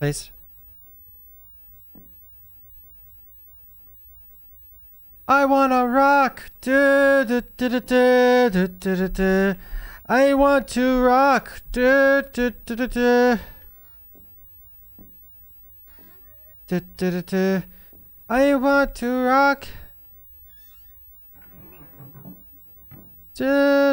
Please. I wanna rock. Du, du, du, I want to rock. Du, du, du, du, du. Du, du, du, du. I want to rock.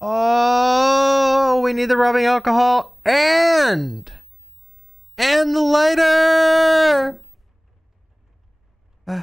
Oh, we need the rubbing alcohol and and the lighter.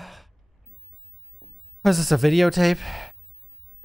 Was this a videotape?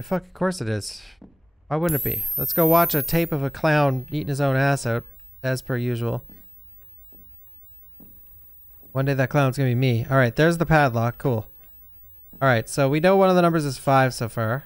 Fuck, of course it is. Why wouldn't it be? Let's go watch a tape of a clown eating his own ass out, as per usual. One day that clown's gonna be me. Alright, there's the padlock. Cool. Alright, so we know one of the numbers is 5 so far.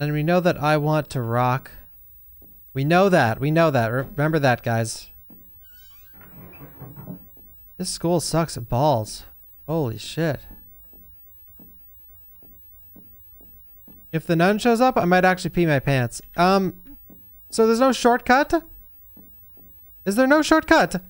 And we know that I want to rock. We know that. We know that. Remember that, guys. This school sucks at balls. Holy shit. If the nun shows up, I might actually pee my pants. Um, so there's no shortcut? Is there no shortcut?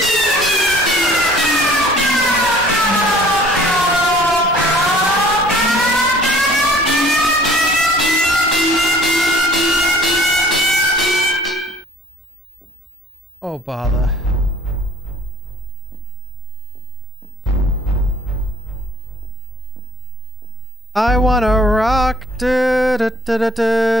I wanna rock. Da, da, da,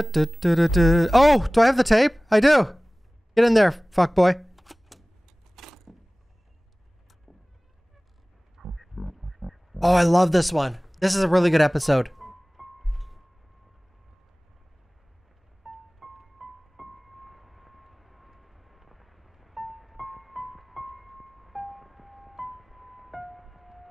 oh, do I have the tape? I do. Get in there, fuck boy. Oh, I love this one. This is a really good episode.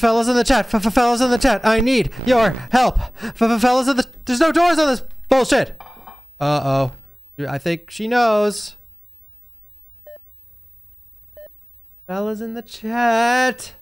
Fellas in the chat, fellas in the chat, I need your help. Fellas in the, there's no doors on this bullshit. Uh-oh. I think she knows. Fellas in the chat.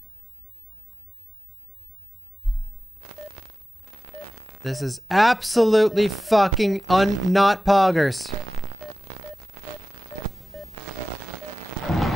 This is absolutely fucking un not poggers.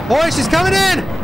Boy, she's coming in!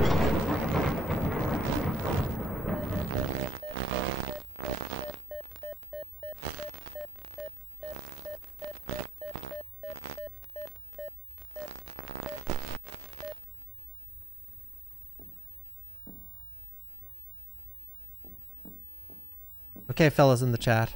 Okay, fellas in the chat.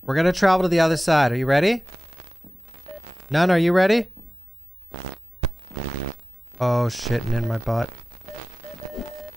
We're gonna travel to the other side. Are you ready? Nun, are you ready? Oh, shitting in my butt.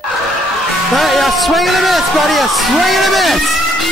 Alright, yeah, swing and a miss, buddy! A swing and a miss!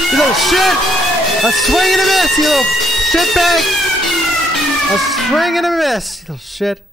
You little shit! A swing and a miss, you little shitbag! A swing and a miss, you little shit.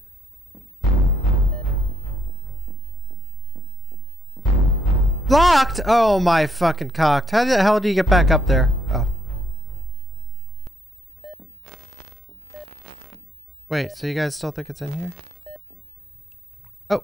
Locked? Oh my fucking cocked. How the hell do you get back up there? Oh. Wait, so you guys still think it's in here? Oh.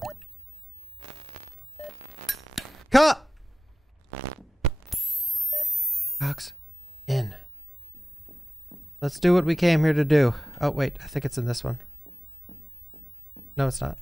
Cut! Cox. In. Let's do what we came here to do. Oh, wait. I think it's in this one. No, it's not.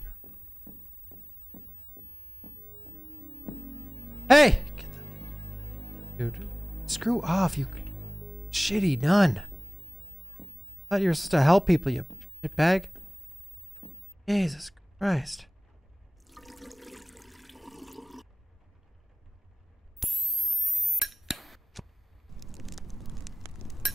Screw off, you shitty nun. Thought you were supposed to help people, you shitbag. Jesus Christ.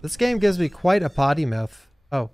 This game gives me quite a potty mouth. Oh.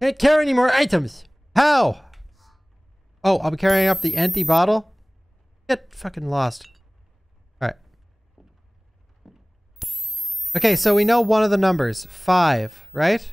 Can't carry any more items. How? Oh, I'm carrying up the empty bottle? Get fucking lost. Okay, so we know one of the numbers. Five, right?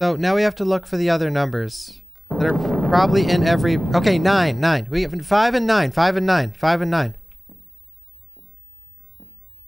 So now we have to look for the other numbers. That are probably in every... Okay, nine, nine. We have five and nine, five and nine, five and nine.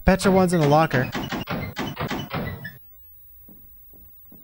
Betcha one's in the locker.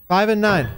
Five and nine.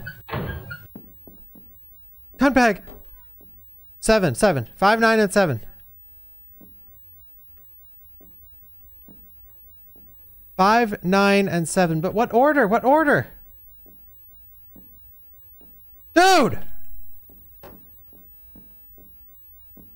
Gun bag! Seven, seven. Five, nine, and seven. Five, nine, and seven. But what order? What order? Dude!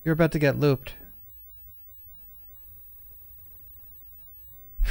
You're about to get looped.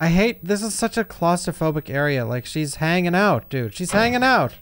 I hate, this is such a claustrophobic area. Like, she's hanging out, dude. She's hanging out.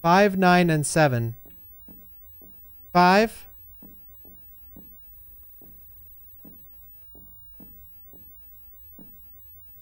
Five, nine, and seven. Five.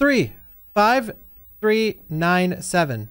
Three. Five, three, nine, seven.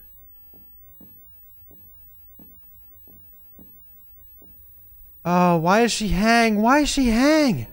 Oh, why is she hang? Why is she hang?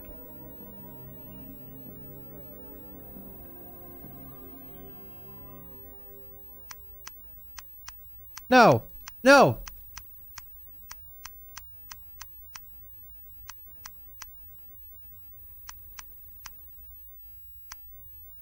No. No!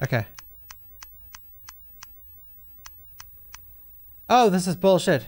Okay. Oh, this is bullshit.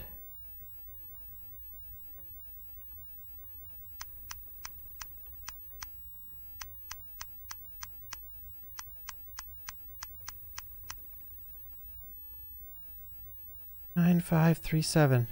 Nine five three seven.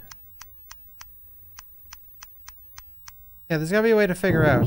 Yeah, there's gotta be a way to figure out.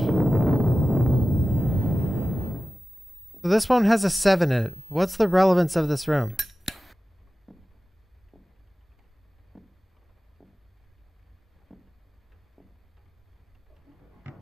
So this one has a seven in it. What's the relevance of this room?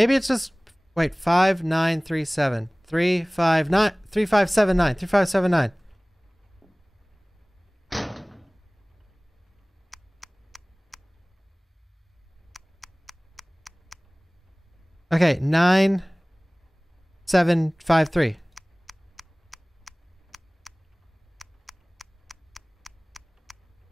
Maybe it's just wait, five nine three seven. Three five nine three five seven nine. Three five seven nine. Okay, nine seven five three.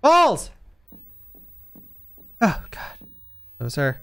Balls! Oh god. Those are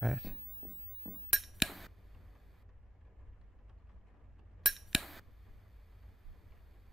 right.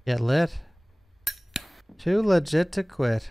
Get lit. Too legit to quit.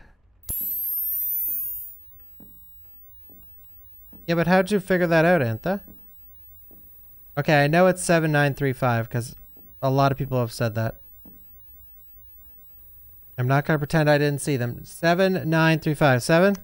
Yeah, but how'd you figure that out, Antha? Okay, I know it's 7935 because a lot of people have said that. I'm not going to pretend I didn't see them. 7935. 7?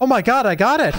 Oh my god, I got it!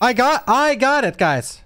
I got- I got it, guys!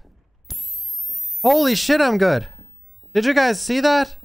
Holy shit, I'm good! Did you guys see that?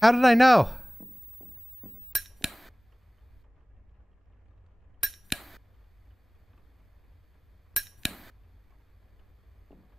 How did I know?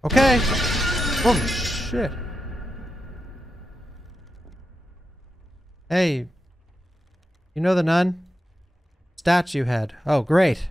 Okay. Holy shit. Hey. You know the nun? Statue head. Oh, great.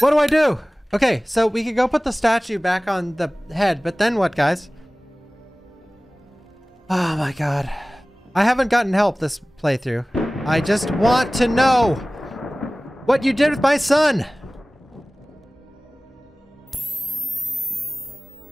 What do I do? Okay, so we could go put the statue back on the head, but then what, guys? Oh my god. I haven't gotten help this playthrough. I just want to know what you did with my son.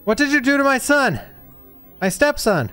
What did you do to my son? My stepson.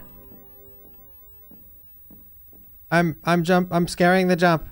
I'm I'm jump I'm scaring the jump.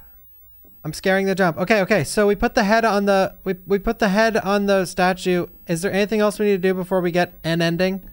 I'm scaring the jump. Okay, okay. So we put the head on the we we put the head on the statue. Is there anything else we need to do before we get an ending?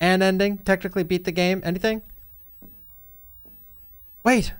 An ending? Technically beat the game? Anything? Wait.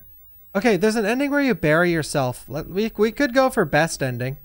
Okay, there's an ending where you bury yourself. We we could go for best ending.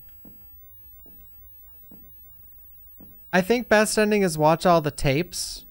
I think best ending is watch all the tapes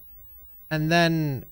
and then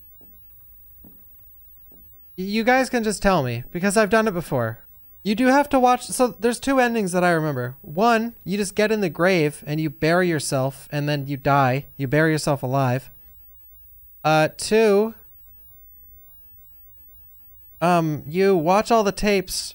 you guys can just tell me because I've done it before. You do have to watch. So there's two endings that I remember. One, you just get in the grave and you bury yourself and then you die. You bury yourself alive. Uh, two, um, you watch all the tapes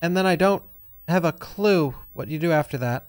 and then I don't have a clue what you do after that.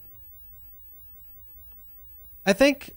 I think,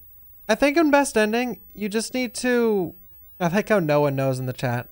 I think in best ending, you just need to, I like how no one knows in the chat.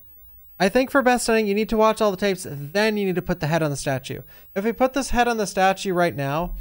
I think for best ending, you need to watch all the tapes, then you need to put the head on the statue. If we put this head on the statue right now,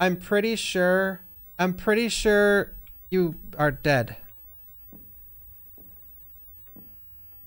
I'm pretty sure, I'm pretty sure you are dead.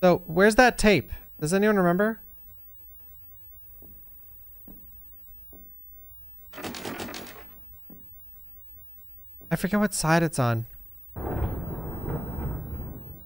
So, where's that tape? Does anyone remember? I forget what side it's on.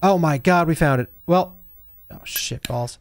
Oh my god, we found it. Well, oh shit balls.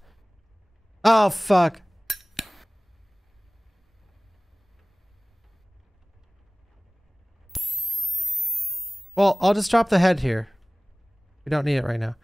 Oh fuck. Well, I'll just drop the head here. We don't need it right now.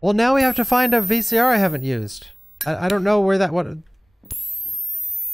Well, now we have to find a VCR I haven't used. I, I don't know where that what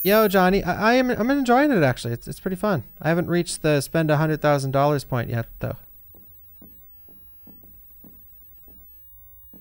Yo, Johnny, I, I, am I'm enjoying it actually. It's it's pretty fun. I haven't reached the spend a hundred thousand dollars point yet though.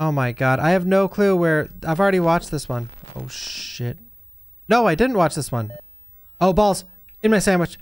Oh my god, I have no clue where I've already watched this one. Oh shit. No, I didn't watch this one. Oh balls. In my sandwich.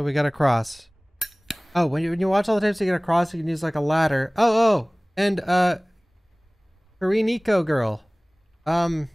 So we got a cross. Oh, when you when you watch all the tapes, you get across. You can use like a ladder. Oh, oh, and uh, Kariniko girl. Um,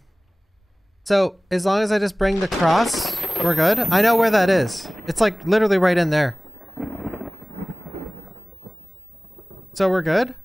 so as long as I just bring the cross, we're good. I know where that is. It's like literally right in there. So we're good.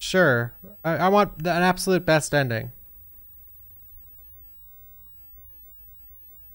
Sure. I, I want the, an absolute best ending.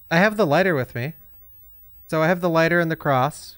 I have the lighter with me. So I have the lighter and the cross.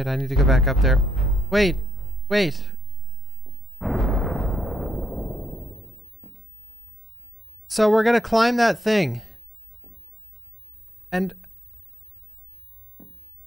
Shit, I need to go back up there. Wait, wait. So we're gonna climb that thing. And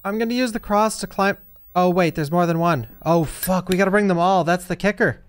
I'm gonna use the cross to climb. Oh wait, there's more than one. Oh fuck, we gotta bring them all. That's the kicker.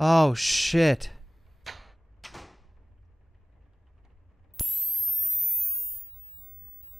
Oh shit.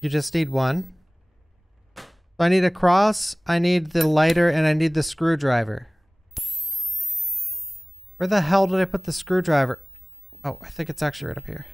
You just need one. So I need a cross, I need the lighter, and I need the screwdriver. Where the hell did I put the screwdriver? Oh, I think it's actually right up here.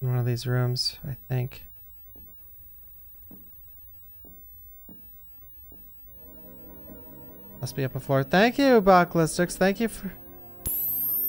In one of these rooms, I think. Must be up before. Thank you, Bachlistics. Thank you for...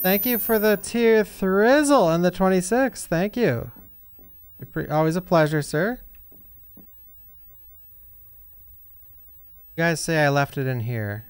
Thank you for the tier thrizzle and the 26. Thank you. Always a pleasure, sir. You guys say I left it in here.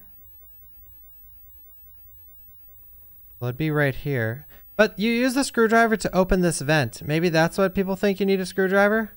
Well, it'd be right here. But you use the screwdriver to open this vent. Maybe that's what people think you need a screwdriver?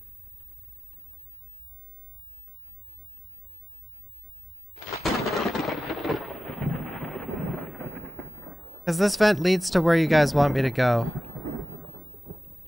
Because this vent leads to where you guys want me to go.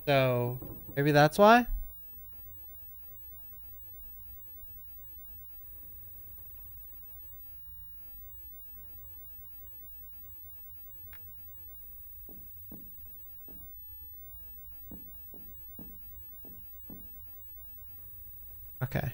So, maybe that's why? Okay.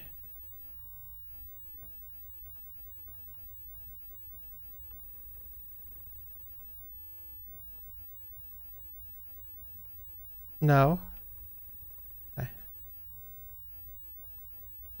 No.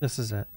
This is it.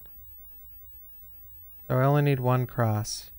So I only need one cross.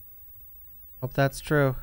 Hope that's true.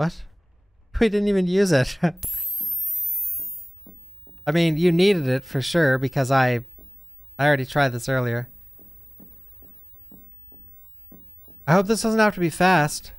What? We didn't even use it. I mean, you needed it for sure because I I already tried this earlier. I hope this doesn't have to be fast.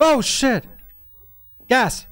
Oh shit! Gas!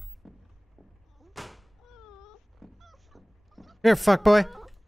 Here, fuck boy.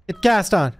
Get gassed on.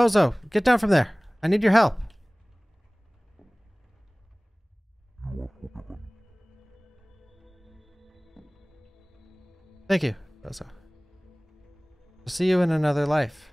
Bozo, get down from there. I need your help. Thank you, Bozo. I'll see you in another life.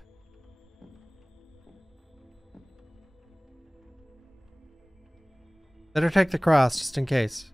Better take the cross, just in case.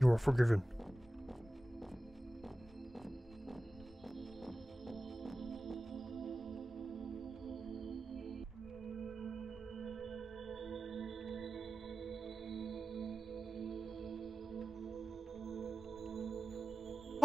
You are forgiven.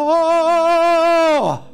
Oh!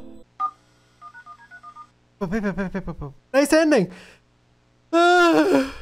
Nice ending. play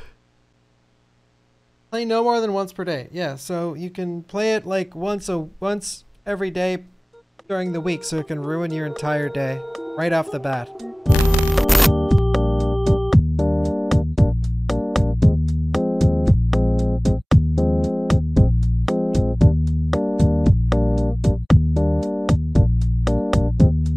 no more than once per day. Yeah, so you can play it like once a once every day during the week, so it can ruin your entire day right off the bat.